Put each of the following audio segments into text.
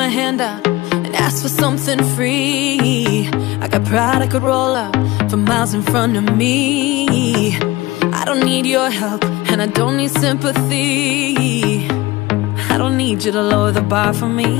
my hand out and ask for something free. I got pride I could roll up for miles in front of me. I don't need your help and I don't need sympathy. I don't need you to lower the bar for me.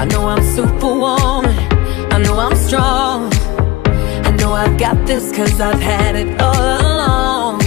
I know I'm superwoman, I know I'm strong. I know I've got this cause I've had it all along.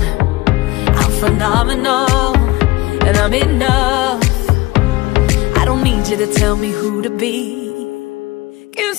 I'm phenomenal and I'm enough. You to tell me who to be. Can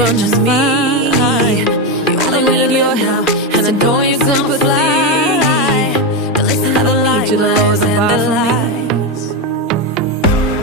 in front me. You only need your help, and I know you're gonna fly. But listen to the light, lows and the lights.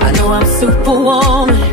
I know I'm superwoman,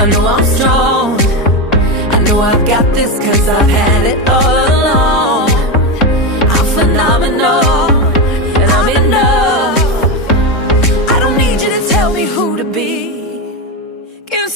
I know I'm strong. I know I've got this cause I've had it all along. I'm phenomenal, and I'm enough. I don't need you to tell me who to be. Can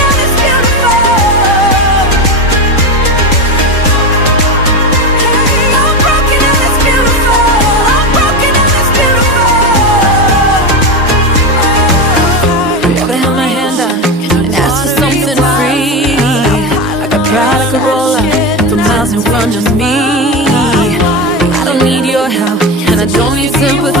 I don't need sympathy.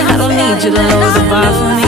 I don't need you to lower the bar for me.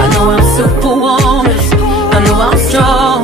I know I'm superwoman. I know I'm strong.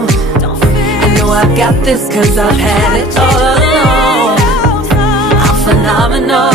I know I've got this cause I've had it all along. I'm phenomenal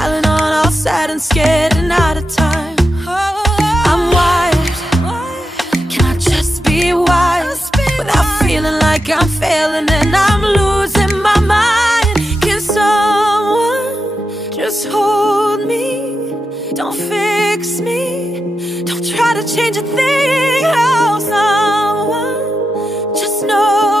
Just hold me, don't fix me, don't try to change a thing. Oh, someone, just know.